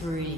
Killing